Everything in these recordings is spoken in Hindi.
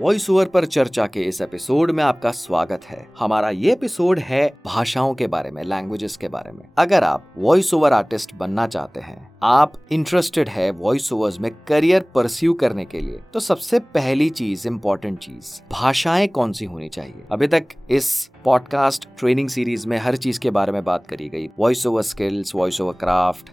वॉइस ओवर पर चर्चा के इस एपिसोड में आपका स्वागत है। हमारा ये एपिसोड है भाषाओं के बारे में लैंग्वेजेस के बारे में। अगर आप वॉइस ओवर आर्टिस्ट बनना चाहते हैं, आप इंटरेस्टेड है वॉइस ओवर्स में करियर परस्यू करने के लिए तो सबसे पहली चीज़ इंपॉर्टेंट चीज़, भाषाएँ कौन सी होनी चाहिए? अभी तक इस पॉडकास्ट ट्रेनिंग सीरीज़ में हर चीज़ के बारे में बात करी गई। Voice over skills voice over craft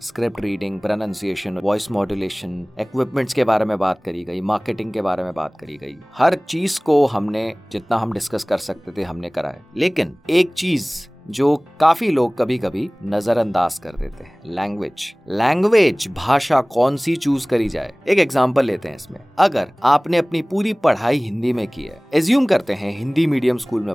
script reading pronunciation voice modulation equipments के बारे में बात करी गई मार्केटिंग के बारे में बात करी गई। हर चीज़ को हमने, जितना हम डिस्कस कर सकते थे, हमने करा है। लेकिन एक चीज़ जो काफ़ी लोग कभी कभी नजरअंदाज कर देते हैं लैंग्वेज लैंग्वेज भाषा कौन सी चूज़ करी जाए? एक एग्ज़ाम्पल लेते हैं इसमें। अगर आपने अपनी पूरी पढ़ाई हिंदी में की है एज्यूम करते हैं हिंदी मीडियम स्कूल में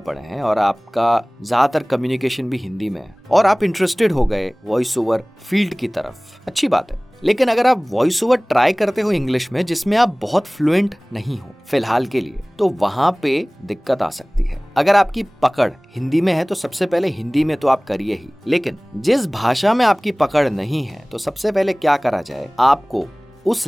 पढ़े हैं और आपका ज़्यादातर कम्युनिकेशन भी हिंदी में है, और आप इंटरेस्टेड हो गए वॉइस ओवर फ़ील्ड की तरफ़। अच्छी बात है। लेकिन अगर आप वॉइस ओवर ट्राई करते हो इंग्लिश में, जिसमें आप बहुत फ्लुएंट नहीं हो, फ़िलहाल के लिए तो वहाँ पे दिक्कत आ सकती है। अगर आपकी पकड़ हिंदी में है तो सबसे पहले हिंदी में तो आप करिए ही। लेकिन जिस भाषा में आपकी पकड़ नहीं है तो सबसे पहले क्या करा जाए, आपको उस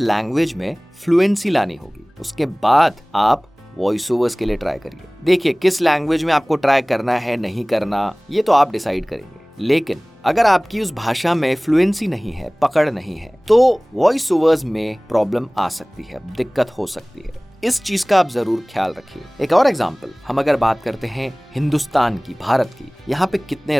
लैंग्वेज में फ्लुएंसी लानी होगी। उसके बाद आप वॉइस ओवर्स के लिए ट्राई करिए। देखिए, किस लैंग्वेज में आपको ट्राई करना है, नहीं करना, ये तो आप डिसाइड करेंगे। लेकिन अगर आपकी उस भाषा में फ्लुएंसी नहीं है, पकड़ नहीं है तो वॉइस ओवर्स में प्रॉब्लम आ सकती है, दिक्कत हो सकती है। इस चीज़ का आप ज़रूर ख्याल रखिए। एक और एग्ज़ाम्पल हम अगर बात करते हैं हिंदुस्तान की, भारत की, यहाँ पे कितने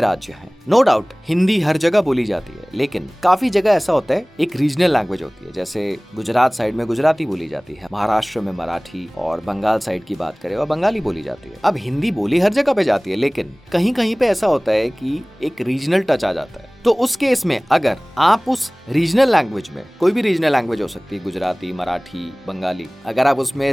राज्य हैं? नो no डाउट हिंदी हर जगह बोली जाती है, लेकिन काफ़ी जगह ऐसा होता है, एक रीजनल लैंग्वेज होती है, जैसे गुजरात साइड में गुजराती बोली जाती है, महाराष्ट्र में मराठी, और बंगाल साइड की बात करें, और बंगाली बोली जाती है। अब हिंदी बोली हर जगह पे जाती है, लेकिन कहीं कहीं पे ऐसा होता है कि एक रीजनल टच आ जाता है। तो उस केस में अगर आप उस रीजनल लैंग्वेज में, कोई भी रीजनल लैंग्वेज हो सकती है, गुजराती, मराठी, बंगाली, अगर आप उसमें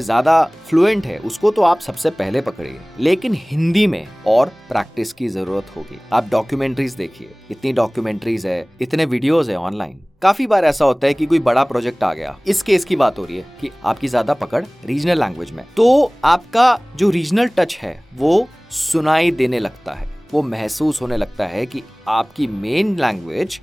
ज़्यादा फ्लुएंट है, उसको तो आप सबसे पहले पकड़िए। लेकिन हिंदी में और प्रैक्टिस की ज़रूरत होगी। आप डॉक्यूमेंट्रीज देखिए। इतनी डॉक्यूमेंट्रीज है, इतने वीडियोज़ है ऑनलाइन काफ़ी बार ऐसा होता है कि कोई बड़ा प्रोजेक्ट आ गया। इस केस की बात हो रही है कि आपकी ज़्यादा पकड़ रीजनल लैंग्वेज में। तो आपका जो रीजनल टच है, वो सुनाई देने लगता है। वो महसूस होने लगता है कि आपकी मेन लैंग्वेज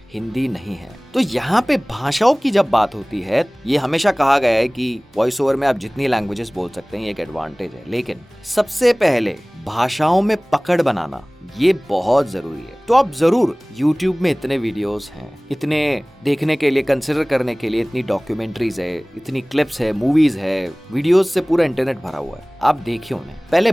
हिंदी नहीं है। तो यहाँ पे भाषाओं की जब बात होती है, ये हमेशा कहा गया है कि वॉइस ओवर में आप जितनी लैंग्वेजेस बोल सकते हैं एक एडवांटेज है। लेकिन सबसे पहले भाषाओं में पकड़ बनाना ये बहुत ज़रूरी है। तो आप ज़रूर YouTube में इतने वीडियोस हैं, इतने देखने के लिए कंसिडर करने के लिए इतनी डॉक्यूमेंट्रीज है, इतनी क्लिप्स है मूवीज़ है वीडियोस से पूरा इंटरनेट भरा हुआ है। आप देखिए उन्हें। पहले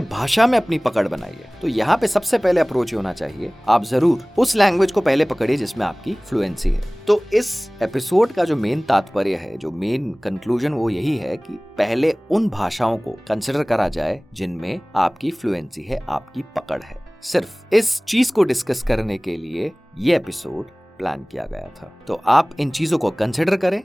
भाषा में अपनी पकड़ बनाइए। तो यहाँ पे सबसे पहले अप्रोच होना चाहिए। आप ज़रूर उस लैंग्वेज को पहले पकड़िए जिसमें आपकी फ्लुएंसी है। तो इस एपिसोड का जो मेन तात्पर्य है, जो मेन कंक्लूजन वो यही है कि पहले उन भाषाओं को कंसिडर करा जाए जिनमें आपकी फ्लुएंसी है, आपकी पकड़ है। सिर्फ़ इस चीज़ को डिस्कस करने के लिए ये एपिसोड प्लान किया गया था। तो आप इन चीज़ों को कंसिडर करें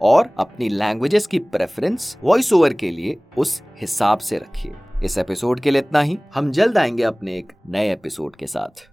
और अपनी लैंग्वेजेस की प्रेफरेंस वॉइस ओवर के लिए उस हिसाब से रखिए। इस एपिसोड के लिए इतना ही। हम जल्द आएँगे अपने एक नए एपिसोड के साथ।